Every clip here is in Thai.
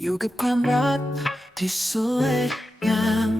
อยู่กับความรักที่สวยงาม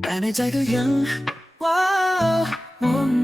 แต่ในใจก็ยังว้าววุ่น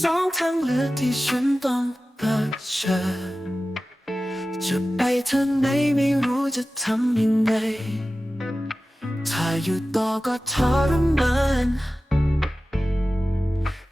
สองทางเลือกที่ฉันต้องเผชิญจะไปทางไหนไม่รู้จะทำยังไง ถ้าอยู่ต่อก็ทรมาน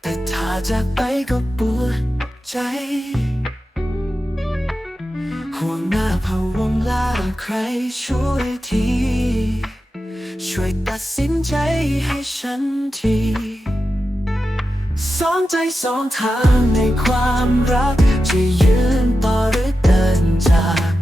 แต่ถ้าจากไปก็ปวดใจ ห่วงหน้า พะวงลาใครช่วยที ช่วยตัดสินใจให้ฉันทีสองใจสองทางในความรัก จะยืนต่อหรือเดินจาก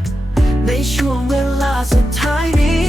ในช่วงเวลาสุดท้ายนี้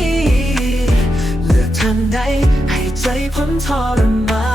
เลือกทางใดให้ใจพ้นทรมาน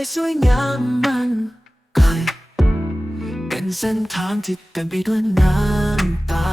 กที่เคยสวยงามมันกลายเป็นเส้นทางที่เต็มไปด้วยน้ำตา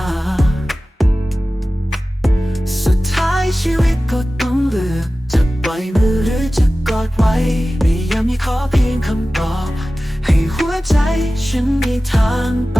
สุดท้ายชีวิตก็ต้องเลือก จะปล่อยมือหรือจะกอดไว้ไม่ยังมีขอเพียงคำตอบ ให้หัวใจฉันมีทางไป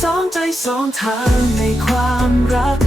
สองใจสองทางในความรัก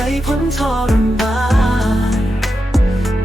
ใจพ้นทรมาน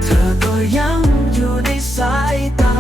เธอก็ยังอยู่ในสายตา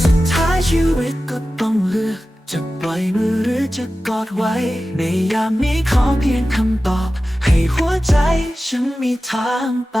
สุดท้ายชีวิตก็ต้องเลือก จะปล่อยมือหรือจะกอดไว้ ในยามนี้ขอเพียงคำตอบ ให้หัวใจฉันมีทางไป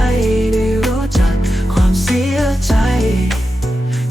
ใจได้รู้จักความเสียใจ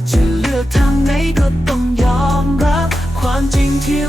จะเลือกทางไหนก็ต้องยอมรับ ความจริงที่